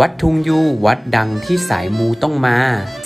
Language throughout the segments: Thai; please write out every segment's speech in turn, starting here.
วัดทุงยูวัดดังที่สายมูต้องมา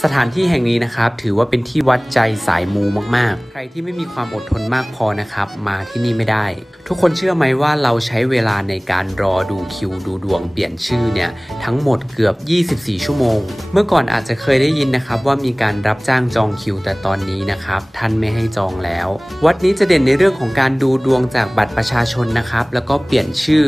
สถานที่แห่งนี้นะครับ ถือว่าเป็นที่วัดใจสายมูมากๆ ใครที่ไม่มีความอดทนมากพอนะครับ มาที่นี่ไม่ได้ ทุกคนเชื่อไหมว่าเราใช้เวลาในการรอดูคิวดูดวงเปลี่ยนชื่อเนี่ย ทั้งหมดเกือบ 24 ชั่วโมง เมื่อก่อนอาจจะเคยได้ยินนะครับ ว่ามีการรับจ้างจองคิวแต่ตอนนี้นะครับ ท่านไม่ให้จองแล้ว วัดนี้จะเด่นในเรื่องของการดูดวงจากบัตรประชาชนนะครับ แล้วก็เปลี่ยนชื่อ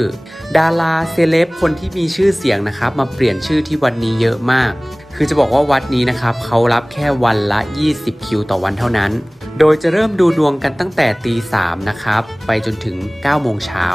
ดาราเซเลบคนที่มีชื่อเสียงนะครับ มาเปลี่ยนชื่อที่วันนี้เยอะมาก คือจะบอกว่าวัดนี้นะครับเขารับแค่วันละ 20 คิวต่อวันเท่านั้น โดยจะเริ่มดูดวงกันตั้งแต่ตีสามนะครับ ไปจนถึง 9 โมงเช้า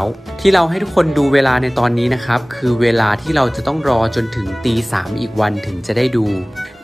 ที่เราให้ทุกคนดูเวลาในตอนนี้นะครับ คือเวลาที่เราจะต้องรอจนถึงตีสามอีกวันถึงจะได้ดู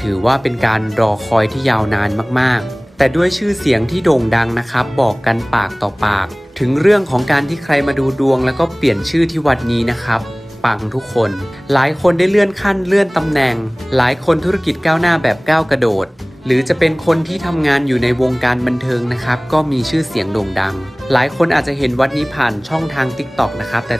ถือว่าเป็นการรอคอยที่ยาวนานมากๆ แต่ด้วยชื่อเสียงที่โด่งดังนะครับ บอกกันปากต่อปาก ถึงเรื่องของการที่ใครมาดูดวง แล้วก็เปลี่ยนชื่อที่วัดนี้นะครับ ปังทุกคน หลายคนได้เลื่อนขั้นเลื่อนตำแหน่ง หลายคนธุรกิจก้าวหน้าแบบก้าวกระโดด หรือจะเป็นคนที่ทำงานอยู่ในวงการบันเทิงนะครับ ก็มีชื่อเสียงโด่งดัง หลายคนอาจจะเห็นวัดนี้ผ่านช่องทาง TikTok นะครับ แต่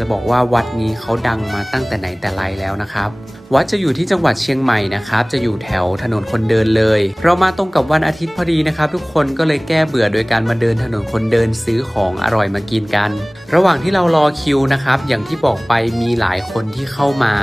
จะบอกว่าวัดนี้เขาดังมาตั้งแต่ไหนแต่ไรแล้วนะครับ วัดจะอยู่ที่จังหวัดเชียงใหม่นะครับ จะอยู่แถวถนนคนเดินเลย เรามาตรงกับวันอาทิตย์พอดีนะครับ ทุกคนก็เลยแก้เบื่อโดยการมาเดินถนนคนเดินซื้อของอร่อยมากินกัน ระหว่างที่เรารอคิวนะครับ อย่างที่บอกไปมีหลายคนที่เข้ามา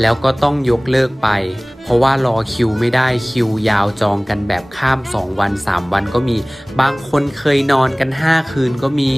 แล้วก็ต้องยกเลิกไป ราะว่ารอคิวไม่ได้คิวยาวจองกันแบบข้าม 2 วัน 3 วันก็มี บางคนเคยนอนกัน 5 คืนก็มี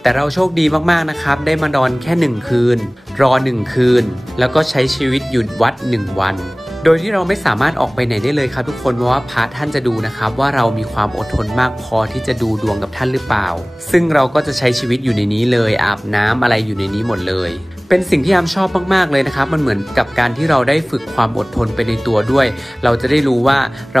แต่เราโชคดีมากๆนะครับ ได้มานอนแค่ 1 คืน รอ 1 คืน แล้วก็ใช้ชีวิตหยุดวัด 1 วันโดยที่เราไม่สามารถออกไปไหนได้เลยครับ ทุกคนเพราะว่าพระท่านจะดูนะครับว่าเรามีความอดทนมากพอที่จะดูดวงกับท่านหรือเปล่า ซึ่งเราก็จะใช้ชีวิตอยู่ในนี้เลยอาบน้ำอะไรอยู่ในนี้หมดเลย เป็นสิ่งที่อามชอบมาก ๆ เลยนะครับ มันเหมือนกับการที่เราได้ฝึกความอดทนไปในตัวด้วย เราจะได้รู้ว่าเร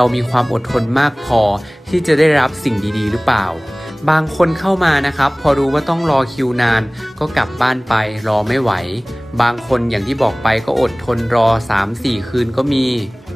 ามีความอดทนมากพอ ที่จะได้รับสิ่งดี ๆ หรือเปล่า บางคนเข้ามานะครับ พอรู้ว่าต้องรอคิวนาน ก็กลับบ้านไปรอไม่ไหว บางคนอย่างที่บอกไปก็อดทนรอ 3-4 คืนก็มี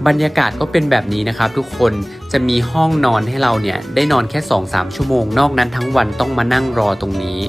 บรรยากาศก็เป็นแบบนี้นะครับ ทุกคนจะมีห้องนอนให้เราเนี่ยได้นอนแค่ 2-3 ชั่วโมง นอกนั้นทั้งวันต้องมานั่งรอตรงนี้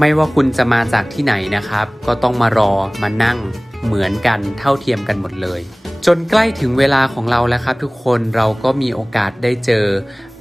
ไม่ว่าคุณจะมาจากที่ไหนนะครับ ก็ต้องมารอมานั่งเหมือนกันเท่าเทียมกันหมดเลย จนใกล้ถึงเวลาของเราแล้วครับทุกคนเราก็มีโอกาสได้เจอ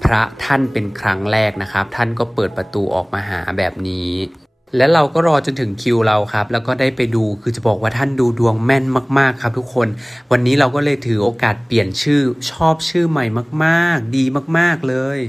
พระท่านเป็นครั้งแรกนะครับ ท่านก็เปิดประตูออกมาหาแบบนี้ และเราก็รอจนถึงคิวเราครับ แล้วก็ได้ไปดูคือจะบอกว่าท่านดูดวงแม่นมาก ๆ ครับทุกคน วันนี้เราก็เลยถือโอกาสเปลี่ยนชื่อชอบชื่อใหม่มาก ๆ ดีมาก ๆเลย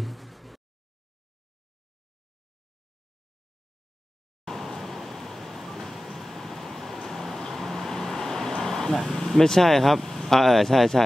ไม่ใช่ครับอ่าเออใช่ใช่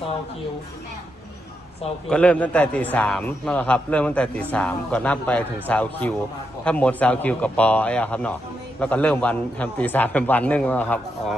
ซอคิวซอคิว ก็เริ่มตั้งแต่ตีสามนั่นแหละครับ เริ่มตั้งแต่ตีสามก่อนนับไปถึงซาวคิว ถ้าหมดซาวคิวกับปอไอ้อะครับเนาะ แล้วก็เริ่มวันทำตีสามเป็นวันหนึ่งนะครับ อ๋อ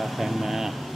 啊，香嘛。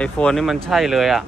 ไอโฟนนี่มันใช่เลยอะ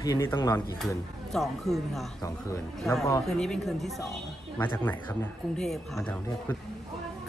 พี่นี่ต้องนอนกี่คืนสองคืนค่ะสองคืน แล้วก็คืนนี้เป็นคืนที่สองมาจากไหนครับเนี่ยกรุงเทพค่ะมาจากกรุงเทพคือ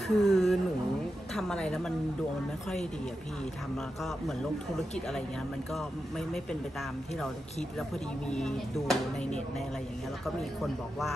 คือหนูทำอะไรแล้วมันดวงมันไม่ค่อยดีอะพี่ทำแล้วก็เหมือนลงธุรกิจอะไรเงี้ยมันก็ไม่ไม่เป็นไปตามที่เราคิดแล้วพอดีมีดูในเน็ตในอะไรอย่างเงี้ยแล้วก็มีคนบอกว่า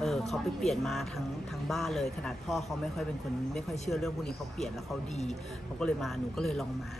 เออเขาไปเปลี่ยนมาทั้งทั้งบ้านเลยขนาดพ่อเขาไม่ค่อยเป็นคนไม่ค่อยเชื่อเรื่องพวกนี้เขาเปลี่ยนแล้วเขาดีเขาก็เลยมาหนูก็เลยลองมา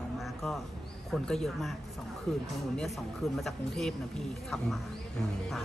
ลองมาก็คนก็เยอะมากสองคืนของหนูเนี่ยสองคืนมาจากกรุงเทพนะพี่ขับมาอืมค่ะ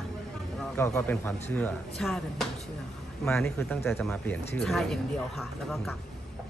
แล้วก็ก็ก็เป็นความเชื่อ ใช่เป็นความเชื่อค่ะมานี่คือตั้งใจจะมาเปลี่ยนชื่อใช่เลยอย่างเดียวค่ะ แล้วก็กลับ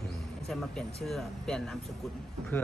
อืมไม่ใช่มาเปลี่ยนชื่อ เปลี่ยนนามสกุลเพื่อ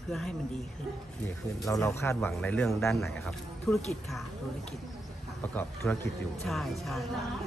เพื่อให้มันดีขึ้น ดีขึ้นเราเราคาดหวังในเรื่องด้านไหนครับ ธุรกิจค่ะธุรกิจค่ะประกอบธุรกิจอยู่ใช่ใช่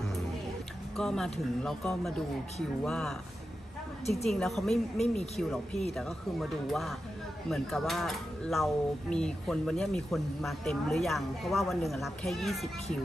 อืมก็มาถึงเราก็มาดูคิวว่า จริง ๆ แล้วเขาไม่ไม่มีคิวหรอกพี่ แต่ก็คือมาดูว่าเหมือนกับว่าเรามีคนวันนี้มีคนมาเต็มหรือยัง เพราะว่าวันหนึ่งอะรับแค่ 20 คิว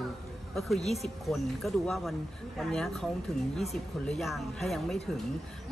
ก็คือ 20 คนก็ดูว่าวันวันเนี้ยเขาถึง 20 คนหรือยัง ถ้ายังไม่ถึง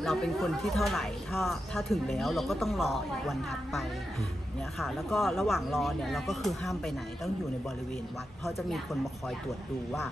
เราเป็นคนที่เท่าไหร่ ถ้าถ้าถึงแล้วเราก็ต้องรออีกวันถัดไปเนี่ยค่ะ แล้วก็ระหว่างรอเนี่ยเราก็คือห้ามไปไหนต้องอยู่ในบริเวณวัด เพราะจะมีคนมาคอยตรวจดูว่า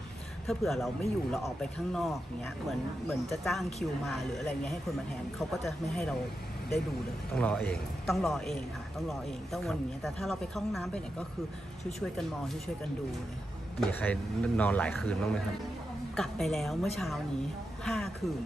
ถ้าเผื่อเราไม่อยู่เราออกไปข้างนอกเนี้ยเหมือนเหมือนจะจ้างคิวมาหรืออะไรเงี้ยให้คนมาแทนเขาก็จะไม่ให้เราได้ดูเลยต้องรอเอง ต้องรอเองค่ะ ต้องรอเองต้องวันนี้ยแต่ถ้าเราไปเข้าห้องน้ำไปไหนก็คือช่วยช่วยๆกันมองช่วยช่วยๆกันดูเลย มีใครนอนหลายคืนบ้างไหมครับ กลับไปแล้วเมื่อเช้านี้ห้าคืน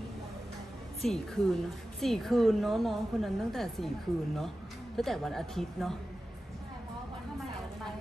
สี่คืนสี่คืนเนาะน้องคนนั้นตั้งแต่สี่คืนเนาะตั้งแต่วันอาทิตย์เนาะ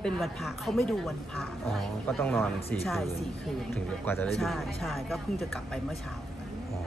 เป็นวันพระเขาไม่ดูวันพระอ๋อ ก็ต้องนอนสี่ใช่คืนสี่คืน ถึงกว่าจะได้ดูใช่ใช่ก็เพิ่งจะกลับไปเมื่อเช้าอ๋อ